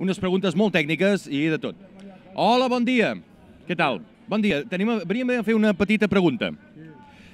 unes preguntes molt tècniques i de tot. Hola, bon dia. Què tal? Bon dia. Tenim, veníem a fer una petita pregunta.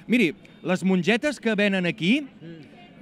Miri, les mongetes que venen aquí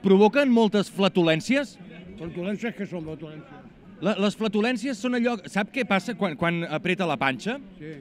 provoquen moltes flatulències? Flatulències que són flatulències? La, les flatulències són allò... Sap què passa quan, quan apreta la panxa Sí.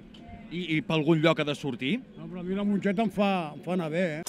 i, i per algun lloc ha de sortir? No, però a mi la monxeta em fa, em fa anar bé, eh?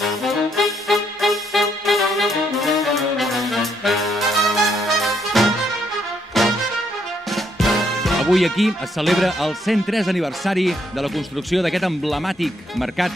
Avui aquí es celebra el 103 aniversari de la construcció d'aquest emblemàtic mercat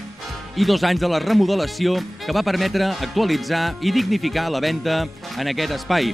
i dos anys de la remodelació que va permetre actualitzar i dignificar la venda en aquest espai.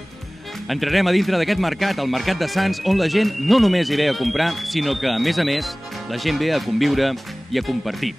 Entrarem a dintre d'aquest mercat, el Mercat de Sants, on la gent no només hi ve a comprar, sinó que, a més a més, la gent ve a conviure i a compartir.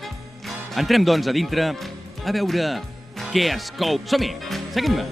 Entrem, doncs, a dintre a veure què es cou. Som-hi! Seguim-me!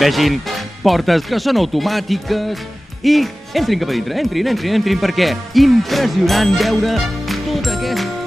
Vegin portes que són automàtiques i entrin cap a dintre, entrin, entrin, entrin, perquè impressionant veure tot aquest aquest...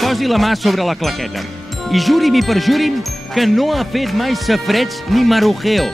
Posi la mà sobre la claqueta i juri'm i perjuri'm que no ha fet mai safreig ni marujeo.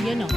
Jo no.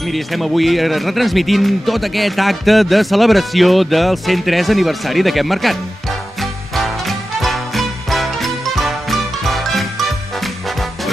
Miri, estem avui eh, retransmitint tot aquest acte de celebració del 103 aniversari d'aquest mercat.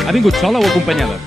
Ha vingut sola o acompanyada?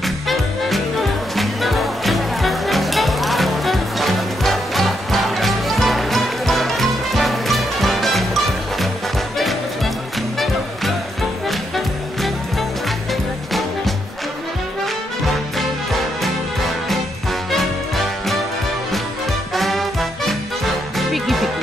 Piqui, piqui.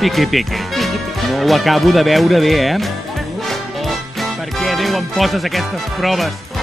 Piqui, piqui. No ho acabo de veure bé, eh? Oh, per què, Déu, em poses aquestes proves?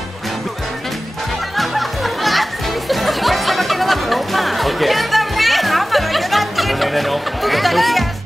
Què? Jo també, no, però jo no entenc. No, no, no. Tonteries.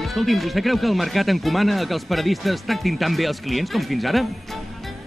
I escolti'm, vostè creu que el mercat encomana que els paradistes tractin tan bé els clients com fins ara?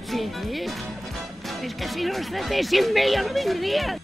Sí. És que si no els tratessin bé jo no vindria.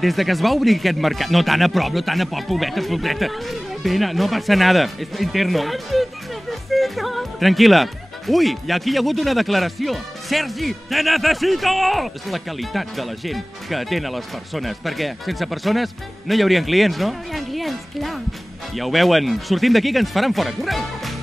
Des de que es va obrir aquest mercat... No tan a prop, no tan a prop, pobreta, pobreta. Vine, no passa nada, és interno. Tranquil·la. Ui, i aquí hi ha hagut una declaració. Sergi, te necessito! És la qualitat de la gent que atén a les persones, perquè sense persones no hi haurien clients, no? No hi ha clients, clar. Ja ho veuen. Sortim d'aquí que ens faran fora. Correu!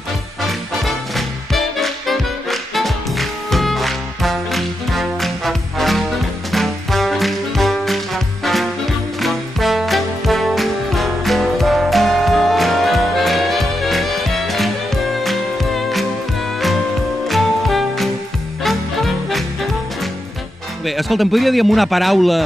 Bé, escolta, em podria dir amb una paraula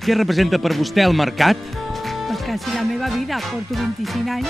què representa per vostè el mercat? Pues quasi la meva vida, porto 25 anys.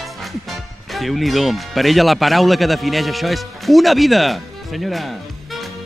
déu nhi Per ella la paraula que defineix això és una vida! Senyora,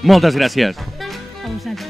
moltes gràcies. A vosaltres.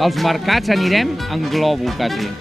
Als mercats anirem en globo, quasi.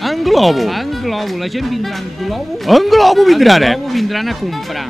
En globo. En globo. La gent vindrà en globo. En globo vindran, En eh? globo vindran a comprar.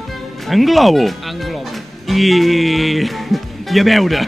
En globo. En globo. I... I a veure,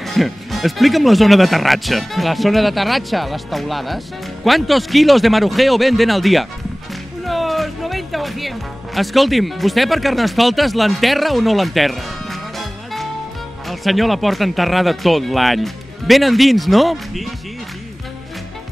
explica'm la zona d'aterratge. La zona d'aterratge, les taulades. ¿Cuántos kilos de marujeo venden al día? Unos 90 o 100. Escolti'm, vostè per Carnestoltes l'enterra o no l'enterra? El senyor la porta enterrada tot l'any. Venen dins, no? Sí, sí, sí.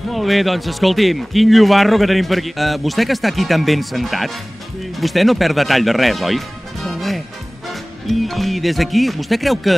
Molt bé, doncs, escolti'm, quin llobarro que tenim per aquí. Uh, vostè que està aquí tan ben sentat, sí. vostè no perd detall de res, oi? I, i des d'aquí, vostè creu que,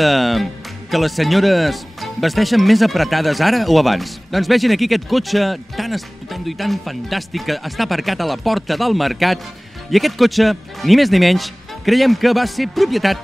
que les senyores vesteixen més apretades ara o abans? Doncs vegin aquí aquest cotxe tan estupendo i tan fantàstic que està aparcat a la porta del mercat i aquest cotxe, ni més ni menys, creiem que va ser propietat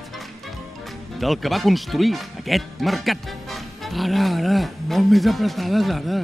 del que va construir aquest mercat. Ara, ara, molt més apretades ara.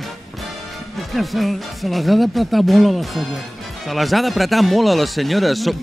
És que se, se les ha d'apretar molt a la senyora. Se les ha d'apretar molt a les senyores, no,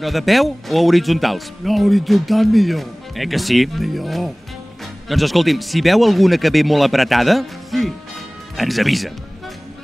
però de peu o horitzontals? no, horitzontal millor. Eh que sí? Millor. Doncs escolti'm, si veu alguna que ve molt apretada, Sí, ens avisa.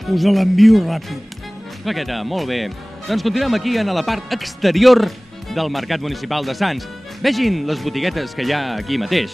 us l'envio ràpid. Claqueta, molt bé. Doncs continuem aquí en la part exterior del Mercat Municipal de Sants. Vegin les botiguetes que hi ha aquí mateix.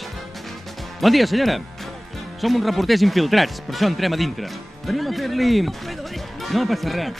Bon dia, senyora. Som uns reporters infiltrats, per això entrem a dintre. Venim a fer-li... No passa res.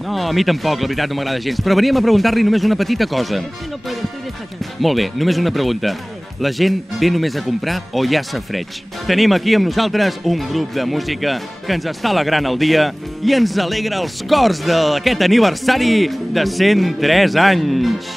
No, a mi tampoc, la veritat no m'agrada gens. Però veníem a preguntar-li només una petita cosa. No puedo, estoy despachando. Molt bé, només una pregunta. La gent ve només a comprar o ja s'afreig? Tenim aquí amb nosaltres un grup de música que ens està alegrant el dia i ens alegra els cors d'aquest aniversari de 103 anys.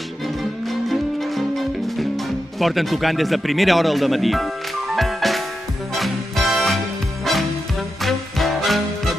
Porten tocant des de primera hora del matí.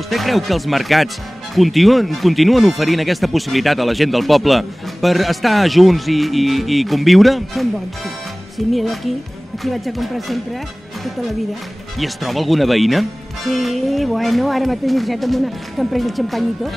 Vostè creu que els mercats continuen, continuen oferint aquesta possibilitat a la gent del poble per estar junts i, i, i conviure? Són bons, sí. Sí, mira, aquí, aquí vaig a comprar sempre tota la vida. I es troba alguna veïna? Sí, bueno, ara mateix he deixat amb una que em pres el xampanyito.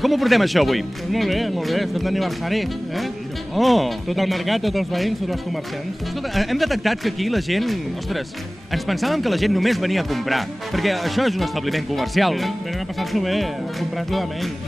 Com ho portem això avui? Doncs molt bé, molt bé, estem d'aniversari. Eh? Oh! Tot el mercat, tots els veïns, tots els comerciants. Escolta, eh, hem detectat que aquí la gent... Ostres, ens pensàvem que la gent només venia a comprar, perquè això és un establiment comercial. Venen, venen a passar-s'ho bé, a comprar-s'ho de menys.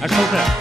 Escolta,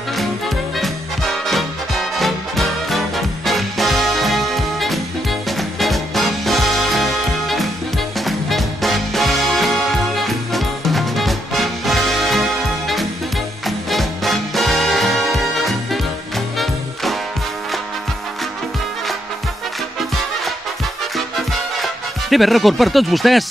TV Record per tots vostès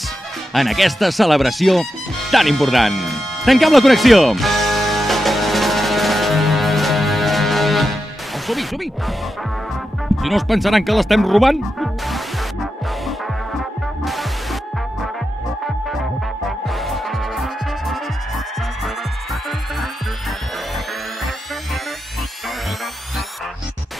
en aquesta celebració tan important. Tanquem la connexió! Oh, som-hi, som-hi! Si no es pensaran que l'estem robant?